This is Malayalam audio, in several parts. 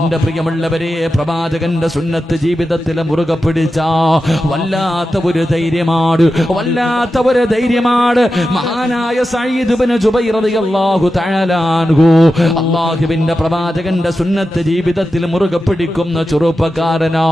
എന്റെ പ്രിയമുള്ളവരെ പ്രവാചകന്റെ സുന്നത്ത് ജീവിതത്തിലെ മുറുകെ പിടിച്ച വല്ലാത്ത ഒരു ധൈര്യമാണ് വല്ലാത്ത ഒരു ധൈര്യമാണ്. മഹാനായ റളിയല്ലാഹു തആല അൻഹു അല്ലാഹുവിന്റെ പ്രവാചകന്റെ സുന്നത്ത് ജീവിതത്തിൽ മുറുകെ പിടിക്കുന്ന ചെറുപ്പക്കാരനോ.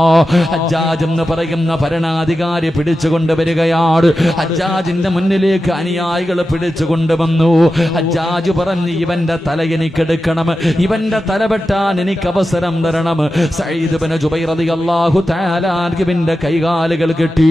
ഹജ്ജാജ് എന്ന് പറയുന്ന ഭരണാധികാരി പിടിച്ചുകൊണ്ട് വരികയാണ്. ഹജ്ജാജിന്റെ മുന്നിലേക്ക് അനുയായികൾ പിടിച്ചു കൊണ്ടുവന്നു ഹജ്ജാജ് പറഞ്ഞു ഇവന്റെ തല എനിക്കെടുക്കണം. ഇവന്റെ തല വെട്ടാൻ എനിക്ക് അവസരം തരണം. സയ്യിദ് ഇബ്നു ജുബൈർ റളിയല്ലാഹു തആല അൻഹുവിന്റെ കൈകാലുകൾ കെട്ടി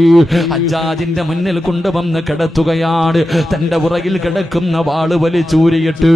ഹജ്ജാജിന്റെ മുന്നിൽ കൊണ്ടുവന്ന് കിടത്തുകയാണ്. തന്റെ ഉറയിൽ കിടക്കുന്ന വാൾ വലിച്ചൂരിയിട്ട്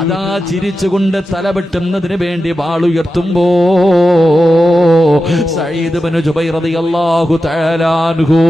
അതാ ചിരിച്ചുകൊണ്ട് തല വെട്ടുന്നതിന് വേണ്ടി വാളുയർത്തുമ്പോ സയ്യിദ് ഇബ്നു ജുബൈർ റളിയല്ലാഹു തആല അൻഹു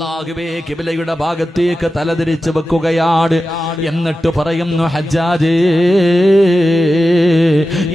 അല്ലാഹുവേ കിബിലയുടെ ഭാഗത്തേക്ക് തലതിരിച്ച് വെക്കുകയാണ്. എന്നിട്ട് പറയുന്നു ഹജ്ജാജേ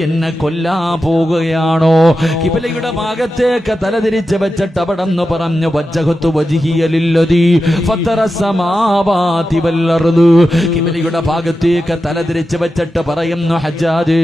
എന്നെ കൊല്ലാ പോകുകയാണോ കിബിലയുടെ ഭാഗത്തേക്ക് തലതിരിച്ച് വെച്ചിട്ട് അവിടെ നിന്ന് പറഞ്ഞു വജ്ജഹത്തു വജിഹിയലില്ലതി ഫത്തറസമാവാതി വല്ലറുതു കിബിലയുടെ ഭാഗത്തേക്ക് തലതിരിച്ച് വെച്ചിട്ട് പറയുന്നു ഹജ്ജാജേ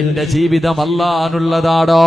എന്റെ ജീവിതം അല്ലാനുള്ളതാടോ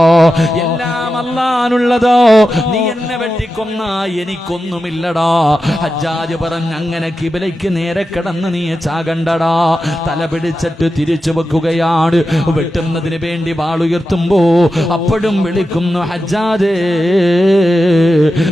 എല്ലാം അല്ലാനുള്ളതോ നീ എന്നെ വെട്ടിക്കൊന്ന എനിക്കൊന്നുമില്ലടാ. ഹജ്ജാജ് പറഞ്ഞ് അങ്ങനെ കിബിലയ്ക്ക് നേരെ കിടന്ന് നീ ചാകണ്ടടാ. തല പിടിച്ചിട്ട് തിരിച്ചു വെക്കുകയാണ്. വെട്ടുന്നതിന് വേണ്ടി വാളുയർത്തുമ്പോ അപ്പോഴും വിളിക്കുന്നു ഹജ്ജാജേ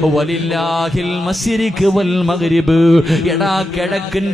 വൽ എടാ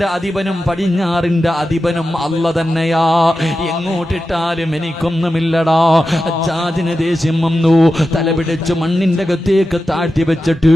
അധിപനും പടിഞ്ഞാറിന്റെ അധിപനും അല്ല തന്നെയാ. എങ്ങോട്ടിട്ടാലും എനിക്കൊന്നുമില്ലടാ. ഹജ്ജാജിന് ദേഷ്യം വന്നു. തല പിടിച്ചു മണ്ണിന്റെ അകത്തേക്ക് താഴ്ത്തി വെച്ചിട്ട്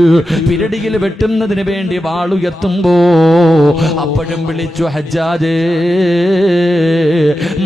പിരടിയിൽ വെട്ടുന്നതിന് വേണ്ടി വാളുയർത്തുമ്പോ അപ്പോഴും വിളിച്ചു ഹജ്ജാജേ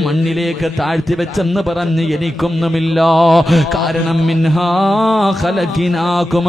മണ്ണിലേക്ക് താഴ്ത്തി വെച്ചെന്ന് പറഞ്ഞ് എനിക്കൊന്നുമില്ല. കാരണം മിൻഹാ ഖലഖിനാകും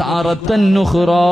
താറത്തൻ നുഖ്റാ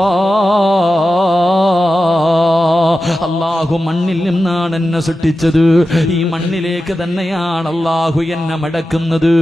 അള്ളാഹു മണ്ണിൽ നിന്നാണ് എന്നെ സൃഷ്ടിച്ചത്. ഈ മണ്ണിലേക്ക് തന്നെയാണ് അള്ളാഹു എന്നെ മടക്കുന്നത്.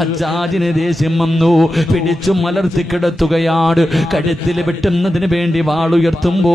ഹജ്ജാജിന് ദേഷ്യം വന്നു. പിടിച്ചു മലർത്തി കിടത്തുകയാണ്. കഴുത്തിൽ വെട്ടുന്നതിന് വേണ്ടി വാളുയർത്തുമ്പോ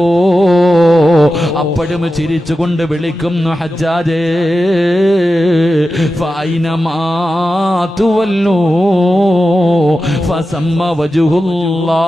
അപ്പോഴും ചിരിച്ചുകൊണ്ട് വിളിക്കുന്നു ഹജ്ജാജേ ഫൈനമാ തുവല്ലോ ഫസമ്മ വജുഹുല്ലാ.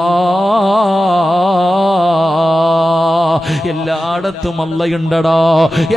എല്ലായിടത്തും അല്ലയുണ്ടടോ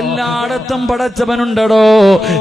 എല്ലായിടത്തും പടച്ചവനുണ്ടടോ.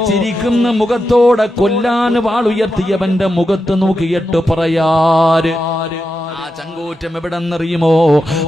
ചിരിക്കുന്ന മുഖത്തോടെ കൊല്ലാൻ വാളുയർത്തിയവന്റെ മുഖത്ത് നോക്കിയിട്ട് പറയാര് ആ ചങ്കൂറ്റം എവിടെന്നറിയുമോ?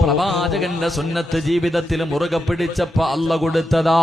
പ്രവാചകന്റെ സുന്നത്ത് ജീവിതത്തിൽ മുറുകെ പിടിച്ചപ്പോ അല്ല കൊടുത്തതാ.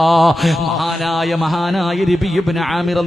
മഹാനായ മഹാനായ ആമിർ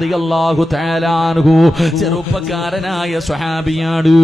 ചെറുപ്പക്കാരനായ സ്വഹാബിയാണ്.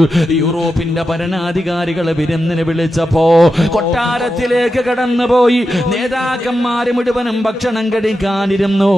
യൂറോപ്പിന്റെ ഭരണാധികാരികളെ വിരുന്നിന് വിളിച്ചപ്പോ കൊട്ടാരത്തിലേക്ക് കടന്നുപോയി. നേതാക്കന്മാര് മുഴുവനും ഭക്ഷണം കഴിക്കാനിരുന്നു.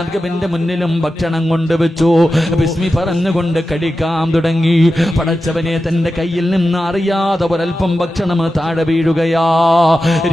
അൻഹുവിന്റെ മുന്നിലും ഭക്ഷണം കൊണ്ടുവച്ചു. ബിസ്മി പറഞ്ഞുകൊണ്ട് കഴിക്കാൻ തുടങ്ങി. പടച്ചവനെ തന്റെ കയ്യിൽ നിന്ന് അറിയാതെ ഒരൽപ്പം ഭക്ഷണം താഴെ വീഴുകയാ.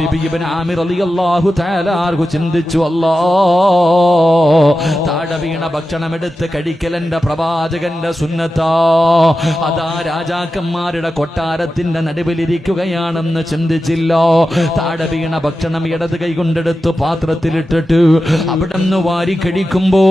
റിബിയിബ്നു ആമിർ റളിയല്ലാഹു തആല അൻഹു ചിന്തിച്ചു അല്ലാ താഴെ വീണ ഭക്ഷണം എടുത്ത് കഴിക്കലെന്റെ പ്രവാചകന്റെ സുന്നത്താ. അതാ രാജാക്കന്മാരുടെ കൊട്ടാരത്തിന്റെ നടുവിലിരിക്കുകയാണെന്ന് ചിന്തിച്ചില്ല. താഴെ വീണ ഭക്ഷണം ഇടത് കൈ കൊണ്ടെടുത്ത് പാത്രത്തിലിട്ടിട്ട് അവിടെ നിന്ന് വാരി കഴിക്കുമ്പോ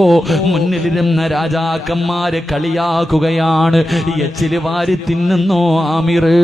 മുന്നിലിരുന്ന രാജാക്കന്മാരെ കളിയാക്കുകയാണ്. എച്ചിൽ വാരി തിന്നുന്നോ ആമിറ്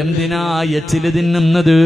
എന്തിനാ എച്ചിൽ തിന്നുന്നത്?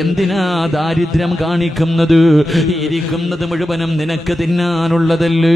എന്തിനാ ദാരിദ്ര്യം കാണിക്കുന്നത്? ഇരിക്കുന്നത് മുഴുവനും നിനക്ക് തിന്നാനുള്ളതല്ലേ?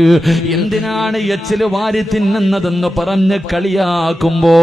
എന്തിനാണ് എച്ചിൽ വാരി തിന്നുന്നതെന്ന് പറഞ്ഞ് കളിയാക്കുമ്പോ?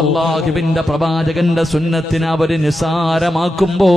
അള്ളാഹുവിന്റെ പ്രവാചകന്റെ സുന്നത്തിന് അവർ നിസാരമാക്കുമ്പോ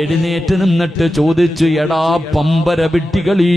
എഴുന്നേറ്റ് നിന്നിട്ട് ചോദിച്ചു എടാ പമ്പര വിട്ടികളീ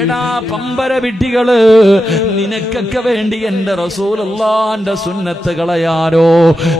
എടാ പമ്പര വിട്ടികൾ നിനക്കൊക്കെ വേണ്ടി എന്റെ റസൂലുള്ളാന്റെ സുന്നത്ത് കളയാരോ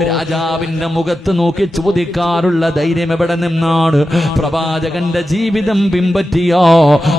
രാജാവിന്റെ മുഖത്ത് നോക്കി ചോദിക്കാറുള്ള ധൈര്യം എവിടെ നിന്നാണ്? പ്രവാചകന്റെ ജീവിതം പിമ്പറ്റിയോ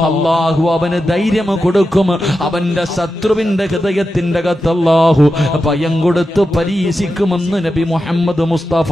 അള്ളാഹു അവന് ധൈര്യം കൊടുക്കും. അവന്റെ ശത്രുവിന്റെ ഹൃദയത്തിന്റെ അകത്ത് അള്ളാഹു ഭയം കൊടുത്ത് പരീക്ഷിക്കുമെന്ന് നബി മുഹമ്മദ് മുസ്തഫ ും.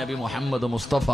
നബി മുഹമ്മദ് മുസ്തഫ.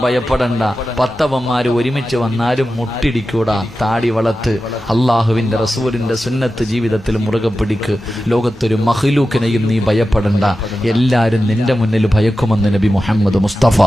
ഭയപ്പെടണ്ട. പത്തവന്മാര് ഒരുമിച്ച് വന്നാലും മുട്ടിടിക്കൂടാ. താടി വളർത്ത് അള്ളാഹുവിന്റെ റസൂലിന്റെ സുന്നത്ത് ജീവിതത്തിൽ മുറുകെ പിടിക്ക്. ലോകത്തൊരു മഹ്ലൂക്കിനെയും നീ ഭയപ്പെടണ്ട. എല്ലാരും നിന്റെ മുന്നിൽ ഭയക്കുമെന്ന് നബി മുഹമ്മദ് മുസ്തഫ.